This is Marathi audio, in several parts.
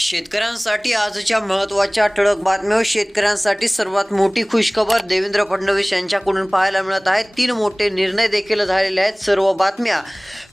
शेतकऱ्यांसाठी आजच्या महत्त्वाच्या ठळक बातम्या. शेतकऱ्यांसाठी सर्वात मोठी खुशखबर देवेंद्र फडणवीस यांच्याकडून पाहायला मिळत आहे तीन मोठे निर्णय देखील झालेले आहेत. सर्व बातम्या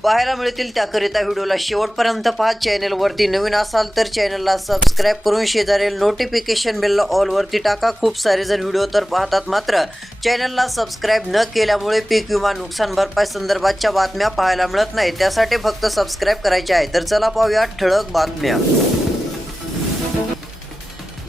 पाहायला मिळतील. त्याकरिता व्हिडिओला शेवटपर्यंत पहा. चॅनलवरती नवीन असाल तर चॅनलला सबस्क्राईब करून शेजारील नोटिफिकेशन बेलला ऑलवरती टाका. खूप सारे जण व्हिडिओ तर पाहतात मात्र चॅनलला सबस्क्राईब न केल्यामुळे पीक विमा नुकसान भरपाई संदर्भातच्या बातम्या पाहायला मिळत नाही त्यासाठी फक्त सबस्क्राईब करायचे आहे. तर चला पाहूया ठळक बातम्या.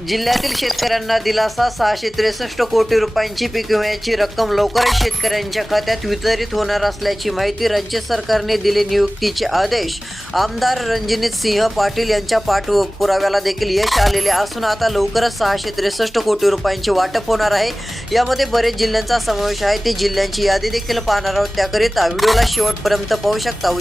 जिल्ह्यातील शेतकऱ्यांना दिलासा सहाशे त्रेसष्ट कोटी रुपयांची पीक विम्याची रक्कम लवकरच शेतकऱ्यांच्या खात्यात वितरित होणार असल्याची माहिती राज्य सरकारने दिले नियुक्तीचे आदेश. आमदार रणजित सिंह पाटील यांच्या पाठपुराव्याला देखील यश आलेले असून आता लवकरच सहाशे त्रेसष्ट कोटी रुपयांचे वाटप होणार आहे. यामध्ये बरेच जिल्ह्यांचा समावेश आहे. ते जिल्ह्यांची यादी देखील पाहणार आहोत. त्याकरिता व्हिडिओला शेवटपर्यंत पाहू शकता.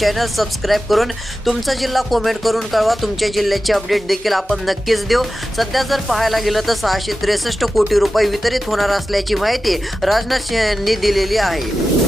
चॅनल सबस्क्राईब करून तुमचा जिल्हा कमेंट करून कळवा. तुमच्या जिल्ह्याची अपडेट देखील आपण नक्कीच देऊ. सध्या जर पाहायला गेलं तर सहाशे त्रेसष्ट कोटी रुपये वितरित होणार असल्याची माहिती राजनाथ सिंह यांनी दिलेली आहे.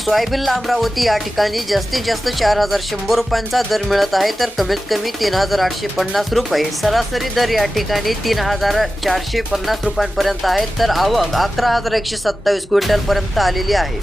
सोयाबीनला अमरावती या ठिकाणी जास्तीत जास्त चार हजार शंभर रुपयांचा दर मिळत आहे तर कमीत कमी तीन हजार आठशे पन्नास रुपये. सरासरी दर या ठिकाणी तीन हजार चारशे पन्नास रुपयांपर्यंत आहे तर आवक अकरा हजार एकशे सत्तावीस क्विंटलपर्यंत आलेली आहे.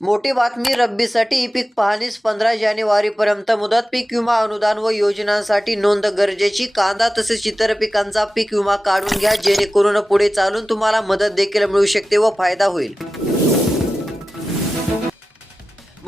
मोठी बातमी रब्बीसाठी ई पीक पाहणीस पंधरा जानेवारीपर्यंत मुदत पीक विमा अनुदान व योजनांसाठी नोंद गरजेची. कांदा तसेच इतर पिकांचा पीक विमा काढून घ्या जेणेकरून पुढे चालून तुम्हाला मदत देखील मिळू शकते व फायदा होईल.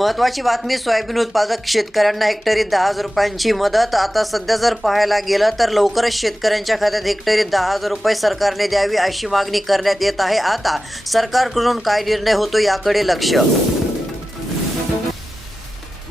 महत्वाची बातमी सोयाबीन उत्पादक शेतकऱ्यांना हेक्टरी दहा हजार रुपयांची मदत. आता सध्या जर पाहायला गेलं तर लवकरच शेतकऱ्यांच्या खात्यात हेक्टरी दहा हजार रुपये सरकारने द्यावी अशी मागणी करण्यात येत आहे. आता सरकारकडून काय निर्णय होतो याकडे लक्ष.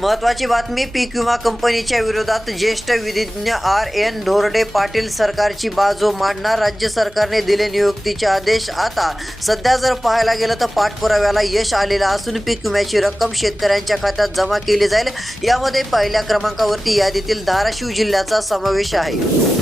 महत्वाची बातमी पीक विमा कंपनीच्या विरोधात ज्येष्ठ विधिज्ञ आर एन धोरडे पाटील सरकारची बाजू मांडणार. राज्य सरकारने दिले नियुक्तीचे आदेश. आता सध्या जर पाहायला गेलं तर पाठपुराव्याला यश आलेलं असून पीक विम्याची रक्कम शेतकऱ्यांच्या खात्यात जमा केली जाईल. यामध्ये पहिल्या क्रमांकावरती यादीतील धाराशिव जिल्ह्याचा समावेश आहे.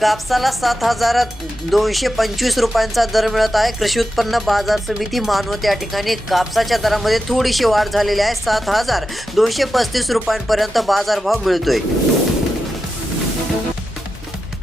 कापसाला सात हजार दोनशे पंचवीस रुपयांचा दर मिळत आहे. कृषी उत्पन्न बाजार समिती मानवत या ठिकाणी कापसाच्या दरामध्ये थोडीशी वाढ झालेली आहे. सात हजार दोनशे पस्तीस रुपयांपर्यंत बाजारभाव मिळतोय.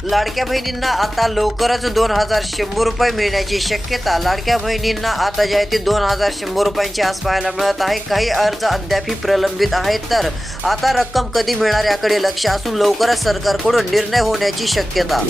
लाडक्या बहिणींना आता लवकरच दोन हजार शंभर रुपये मिळण्याची शक्यता. लाडक्या बहिणींना आता जे आहे ते दोन हजार शंभर रुपयांची आस पाहायला मिळत आहे. काही अर्ज अद्यापही प्रलंबित आहेत तर आता रक्कम कधी मिळणार याकडे लक्ष असून लवकरच सरकारकडून निर्णय होण्याची शक्यता.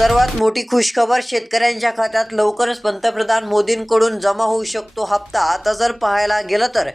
सर्वात मोठी खुशखबर शेतकऱ्यांच्या खात्यात लवकरच पंतप्रधान मोदींकडून जमा होऊ शकतो हप्ता. आता जर पाहायला गेलं तर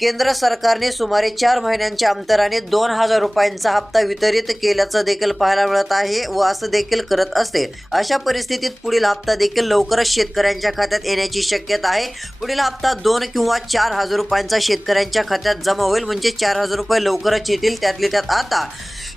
केंद्र सरकारने सुमारे चार महिन्यांच्या अंतराने दोन हजार रुपयांचा हप्ता वितरित केल्याचं देखील पाहायला मिळत आहे व असं देखील करत असते. अशा परिस्थितीत पुढील हप्ता देखील लवकरच शेतकऱ्यांच्या खात्यात येण्याची शक्यता आहे. पुढील हप्ता दोन किंवा चार हजार रुपयांचा शेतकऱ्यांच्या खात्यात जमा होईल म्हणजे चार हजार रुपये लवकरच येतील त्यातले त्यात आता.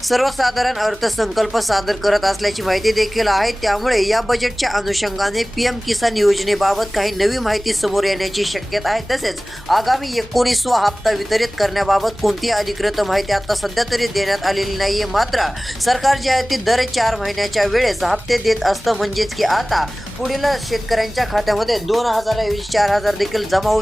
सर्वसाधारण अर्थसंकल्प सादर करत असल्याची माहिती देखील आहे. त्यामुळे या बजेटच्या अनुषंगाने पी एम किसान योजनेबाबत काही नवी माहिती समोर येण्याची शक्यता आहे. तसेच आगामी एकोणीसवा हप्ता वितरित करण्याबाबत कोणतीही अधिकृत माहिती आता सध्या तरी देण्यात आलेली नाहीये. मात्र सरकार जे आहे ती दर चार महिन्याच्या वेळेस हप्ते देत असतं. म्हणजेच की आता पुढील शेतकऱ्यांच्या खात्यामध्ये दोन हजाराऐवजी चार हजार देखील जमा होऊ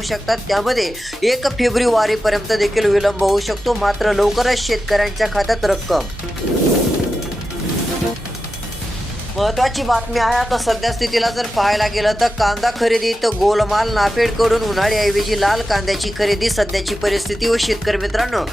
शकतात. त्यामध्ये एक फेब्रुवारीपर्यंत देखील विलंब होऊ शकतो. मात्र लवकरच शेतकऱ्यांच्या खात्यात रक्कम महत्वाची बातमी आहे. आता सध्या स्थितीला जर पाहायला गेलं तर कांदा खरेदीत गोलमाल नाफेडकडून उन्हाळीऐवजी लाल कांद्याची खरेदी सध्याची परिस्थिती व शेतकरी मित्रांनो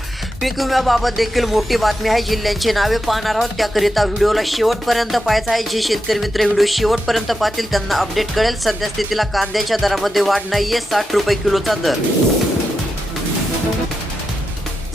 पीक विम्याबाबत देखील मोठी बातमी आहे. जिल्ह्यांची नावे पाहणार आहोत. त्याकरिता व्हिडिओला शेवटपर्यंत पाहायचा आहे. जे शेतकरी मित्र व्हिडिओ शेवटपर्यंत पाहतील त्यांना अपडेट कळेल. सध्या स्थितीला कांद्याच्या दरामध्ये वाढ नाहीये. साठ रुपये किलोचा दर.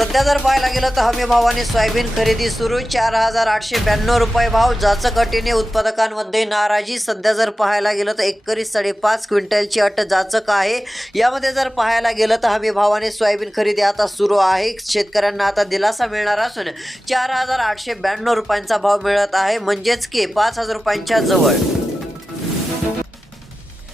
सध्या जर पाहायला गेलं तर हमी भावाने सोयाबीन खरेदी सुरू. चार हजार आठशे ब्याण्णव रुपये भाव. जाचक अटीने उत्पादकांमध्ये नाराजी. सध्या जर पाहायला गेलं तर एकरी साडेपाच क्विंटलची अट जाचक आहे. यामध्ये जर पाहायला गेलं तर हमी भावाने सोयाबीन खरेदी आता सुरू आहे. शेतकऱ्यांना आता दिलासा मिळणार असून चार हजार आठशे ब्याण्णव रुपयांचा भाव मिळत आहे. म्हणजेच की पाच हजार रुपयांच्या जवळ.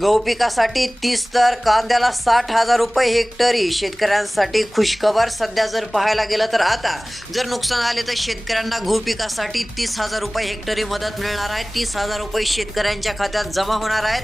गहू पिकासाठी तीस तर कांद्याला साठ हजार रुपये हेक्टरी. शेतकऱ्यांसाठी खुशखबर. सध्या जर पाहायला गेलं तर आता जर नुकसान आले तर शेतकऱ्यांना गहू पिकासाठी तीस हजार रुपये हेक्टरी मदत मिळणार आहे. तीस हजार रुपये शेतकऱ्यांच्या खात्यात जमा होणार आहेत.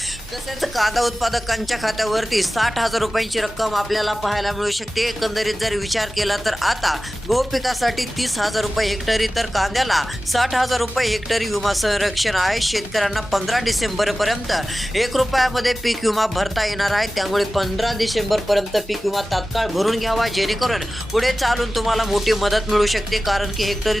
तसेच कांदा उत्पादकांच्या खात्यावरती साठ हजार रुपयांची रक्कम आपल्याला पाहायला मिळू शकते. एकंदरीत जर विचार केला तर आता गहू पिकासाठी तीस हजार रुपये हेक्टरी तर कांद्याला साठ हजार रुपये हेक्टरी विमा संरक्षण आहे. शेतकऱ्यांना पंधरा डिसेंबरपर्यंत एक रुपये रुपयामध्ये पीक विमा भरता येणार आहे. त्यामुळे पंधरा डिसेंबरपर्यंत पीक विमा तात्काळ भरून घ्यावा जेणेकरून पुढे चालून तुम्हाला मोठी मदत मिळू शकते. कारण की हेक्टरी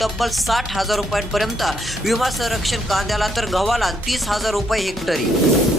तब्बल साठ हजार रुपयांपर्यंत विमा संरक्षण कांद्याला तर गव्हाला तीस हजार रुपये हेक्टरी.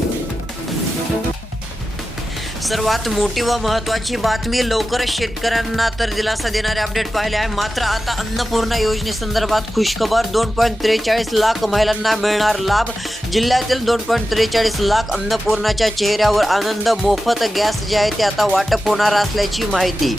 सर्वात मोठी व महत्त्वाची बातमी लवकरच शेतकऱ्यांना तर दिलासा देणारे अपडेट पाहिले आहे. मात्र आता अन्नपूर्णा योजनेसंदर्भात खुशखबर दोन पॉईंट त्रेचाळीस लाख महिलांना मिळणार लाभ. जिल्ह्यातील दोन पॉईंट त्रेचाळीस लाख अन्नपूर्णाच्या चेहऱ्यावर आनंद मोफत गॅस जे आहे ते आता वाटप होणार असल्याची माहिती.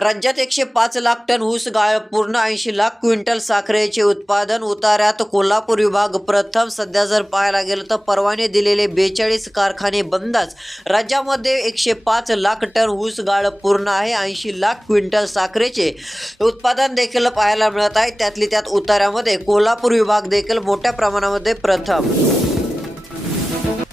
राज्यात एकशे पाच लाख टन ऊस गाळ पूर्ण ऐंशी लाख क्विंटल साखरेचे उत्पादन उतार्यात कोल्हापूर विभाग प्रथम सध्या जर पाहायला गेलं तर परवाने दिलेले बेचाळीस कारखाने बंदच. राज्यामध्ये एकशे पाच लाख टन ऊस गाळ पूर्ण आहे ऐंशी लाख क्विंटल साखरेचे उत्पादन देखील पाहायला मिळत आहे. त्यातली त्यात उतार्यामध्ये कोल्हापूर विभाग देखील मोठ्या प्रमाणामध्ये प्रथम.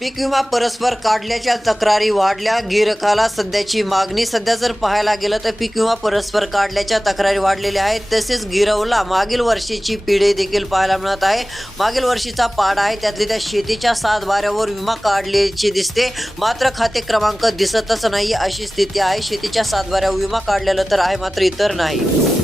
पीक विमा परस्पर काढल्याच्या तक्रारी वाढल्या. गिरकाला सध्याची मागणी. सध्या जर पाहायला गेलं तर पीक विमा परस्पर काढल्याच्या तक्रारी वाढलेल्या आहेत. तसेच गिरवला मागील वर्षीची पिढी देखील पाहायला मिळत आहे. मागील वर्षीचा पाडा आहे. त्यातली त्या शेतीच्या सात बाऱ्यावर विमा काढल्याची दिसते. मात्र खाते क्रमांक दिसतच नाही अशी स्थिती आहे. शेतीच्या सात बाऱ्यावर विमा काढलेलं तर आहे मात्र इतर नाही.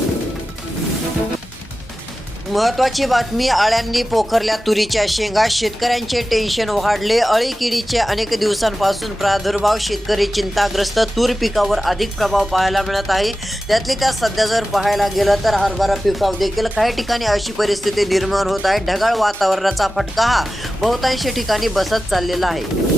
महत्वाची बातमी आळ्यांनी पोखरल्या तुरीच्या शेंगा. शेतकऱ्यांचे टेन्शन वाढले. अळी किडीचे अनेक दिवसांपासून प्रादुर्भाव. शेतकरी चिंताग्रस्त. तूर पिकावर अधिक प्रभाव पाहायला मिळत आहे. त्यातली त्यात सध्या जर पाहायला गेलं तर हरभरा पिकावर देखील काही ठिकाणी अशी परिस्थिती निर्माण होत आहे. ढगाळ वातावरणाचा फटका हा बहुतांश ठिकाणी बसत चाललेला आहे.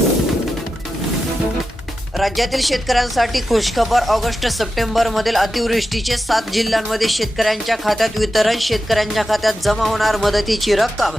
राज्यातील शेतकऱ्यांसाठी खुशखबर ऑगस्ट सप्टेंबरमधील अतिवृष्टीचे सात जिल्ह्यांमध्ये शेतकऱ्यांच्या खात्यात वितरण शेतकऱ्यांच्या खात्यात जमा होणार मदतीची रक्कम.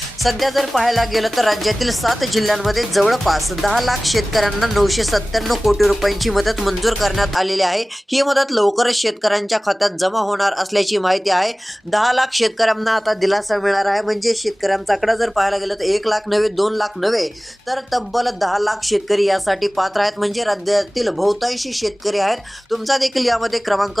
सध्या जर पाहायला गेलं तर राज्यातील सात जिल्ह्यांमध्ये जवळपास दहा लाख शेतकऱ्यांना नऊशे सत्त्याण्णव कोटी रुपयांची मदत मंजूर करण्यात आलेली आहे. ही मदत लवकरच शेतकऱ्यांच्या खात्यात जमा होणार असल्याची माहिती आहे. दहा लाख शेतकऱ्यांना आता दिलासा मिळणार आहे. म्हणजे शेतकऱ्यांचा आकडा जर पाहायला गेलं तर एक लाख नव्हे दोन लाख नव्हे तर तब्बल दहा लाख शेतकरी यासाठी पात्र आहेत. म्हणजे राज्यातील बहुतांशी शेतकरी आहेत. तुमचा देखील यामध्ये क्रमांक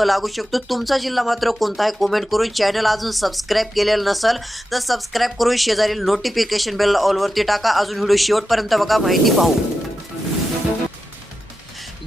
लागू शकतो. तुमचा जिल्हा मात्र कोणता आहे कमेंट करून चॅनल अजून सबस्क्राईब केलेलं नसेल तर सबस्क्राईब करून शेजारील नोटिफिकेशन बेल ऑलवरती टाका. अजून व्हिडिओ शेवटपर्यंत बघा माहिती पाहू.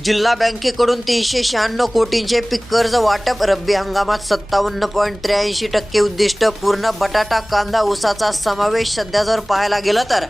जिल्हा बँकेकडून तीनशे शहाण्णव कोटींचे पीक कर्ज वाटप रब्बी हंगामात सत्तावन्न पॉईंट त्र्याऐंशी टक्के उद्दिष्ट पूर्ण बटाटा कांदा ऊसाचा समावेश सध्या जर पाहायला गेला तर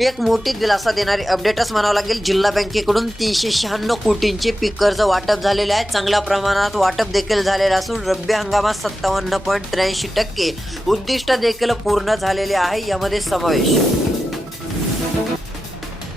एक मोठी दिलासा देणारी अपडेटच म्हणावं लागेल. जिल्हा बँकेकडून तीनशे शहाण्णव कोटींचे पीक कर्ज वाटप झालेले आहे. चांगल्या प्रमाणात वाटप देखील झालेलं असून रब्बी हंगामात सत्तावन्न पॉईंट त्र्याऐंशी टक्के उद्दिष्ट देखील पूर्ण झालेले आहे. यामध्ये समावेश.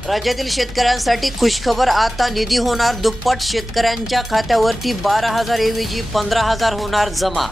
राज्यातील शेतकऱ्यांसाठी खुशखबर आता निधी होणार. दुप्पट शेतकऱ्यांच्या खात्यावरती बारा हजार ऐवजी पंधरा हजार होणार जमा.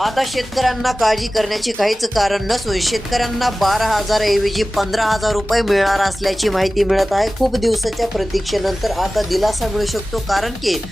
आता शेतकऱ्यांना काळजी करण्याचे काहीच कारण नसून शेतकऱ्यांना बारा हजाराऐवजी पंधरा हजार रुपये मिळणार असल्याची माहिती मिळत आहे. खूप दिवसाच्या प्रतीक्षेनंतर आता दिलासा मिळू शकतो. कारण की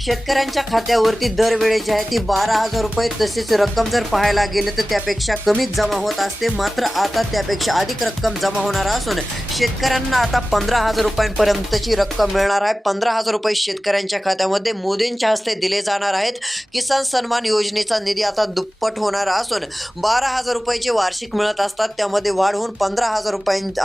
शेतकऱ्यांच्या खात्यावरती दरवेळी जी आहे ती बारा हजार रुपये तसेच रक्कम जर पाहायला गेलं तर त्यापेक्षा कमीच जमा होत असते. मात्र आता त्यापेक्षा अधिक रक्कम जमा होणार असून शेतकऱ्यांना आता पंधरा हजार रुपयांपर्यंतची रक्कम मिळणार आहे. पंधरा हजार रुपये शेतकऱ्यांच्या खात्यामध्ये मोदींच्या हस्ते दिले जाणार आहेत. किसान सन्मान योजनेचा निधी आता दुप्पट होणार असून बारा हजार रुपयाचे वार्षिक मिळत असतात. त्यामध्ये वाढ होऊन पंधरा हजार रुपयां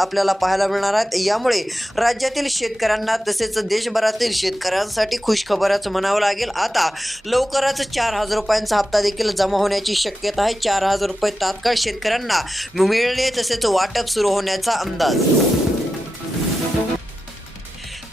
आपल्याला पाहायला मिळणार आहेत. यामुळे राज्यातील शेतकऱ्यांना तसेच देशभरातील शेतकऱ्यांसाठी खुशखबरच म्हणा म्हणावं लागेल. आता लवकरच चार हजार रुपयांचा हप्ता देखील जमा होण्याची शक्यता आहे. चार हजार रुपये तात्काळ शेतकऱ्यांना मिळणे तसेच वाटप सुरू होण्याचा अंदाज.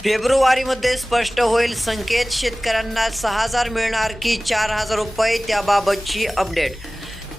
फेब्रुवारीमध्ये स्पष्ट होईल संकेत. शेतकऱ्यांना सहा हजार मिळणार की चार हजार रुपये त्याबाबतची update.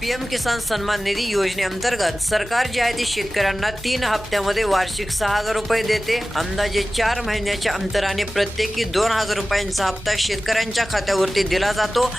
P M Kisan Samman Nidhi योजनेअंतर्गत सरकार जे आहे ते शेतकऱ्यांना तीन हप्त्यामध्ये वार्षिक सहा हजार रुपये देते. अंदाजे चार महिन्याच्या अंतराने प्रत्येकी दोन हजार रुपयांचा हप्ता शेतकऱ्यांच्या खात्यावरती दिला जातो.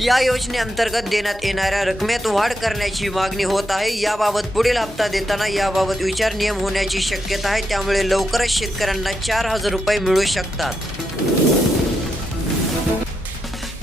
या योजनेअंतर्गत देण्यात येणाऱ्या रकमेत वाढ करण्याची मागणी होत आहे. याबाबत पुढील हप्ता देताना याबाबत विचार नियम होण्याची शक्यता आहे. त्यामुळे लवकरच शेतकऱ्यांना चार हजार रुपये मिळू शकतात.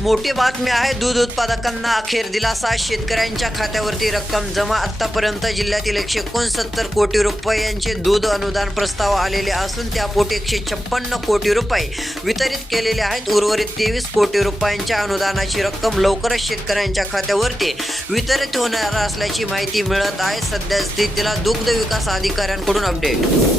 मोठी बातमी आहे दूध उत्पादकांना अखेर दिलासा. शेतकऱ्यांच्या खात्यावरती रक्कम जमा आतापर्यंत जिल्ह्यातील एकशे एकोणसत्तर कोटी रुपयांचे दूध अनुदान प्रस्ताव आलेले असून त्यापोटी एकशे छप्पन्न कोटी रुपये वितरित केलेले आहेत. उर्वरित तेवीस कोटी रुपयांच्या अनुदानाची रक्कम लवकरच शेतकऱ्यांच्या खात्यावरती वितरित होणार असल्याची माहिती मिळत आहे. सध्या स्थितीला दुग्ध विकास अधिकाऱ्यांकडून अपडेट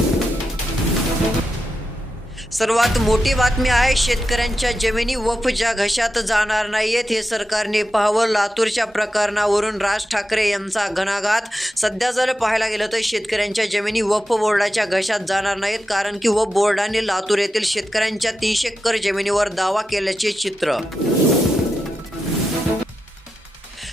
सर्वात मोठी बातमी आहे शेतकऱ्यांच्या जमिनी वफच्या घशात जाणार नाहीयेत. हे सरकारने पाहावं. लातूरच्या प्रकरणावरून राज ठाकरे यांचा घणाघात. सध्या जर पाहायला गेलं तर शेतकऱ्यांच्या जमिनी वफ बोर्डाच्या घशात जाणार नाहीत कारण की वफ बोर्डाने लातूर येथील शेतकऱ्यांच्या तीनशे एकर जमिनीवर दावा केल्याचे चित्र.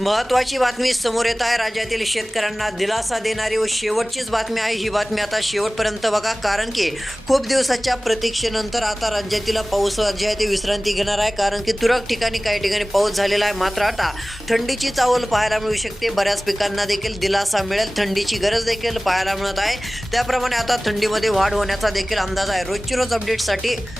महत्वाची बातमी समोर येत आहे. राज्यातील शेतकऱ्यांना दिलासा देणारी व शेवटचीच बातमी आहे. ही बातमी आता शेवटपर्यंत बघा. कारण की खूप दिवसाच्या प्रतीक्षेनंतर आता राज्यातील पाऊस जे आहे ते विश्रांती घेणार आहे. कारण की तुरळक ठिकाणी काही ठिकाणी पाऊस झालेला आहे. मात्र आता थंडीची चावल पाहायला मिळू शकते. बऱ्याच पिकांना देखील दिलासा मिळेल. थंडीची गरज देखील पाहायला मिळत आहे. त्याप्रमाणे आता थंडीमध्ये वाढ होण्याचा देखील अंदाज आहे. रोजची रोज अपडेटसाठी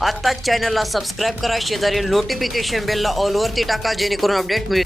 आत्ताच चॅनलला सबस्क्राईब करा. शेजारी नोटिफिकेशन बेलला ऑलवरती टाका. जेणेकरून अपडेट मिळेल.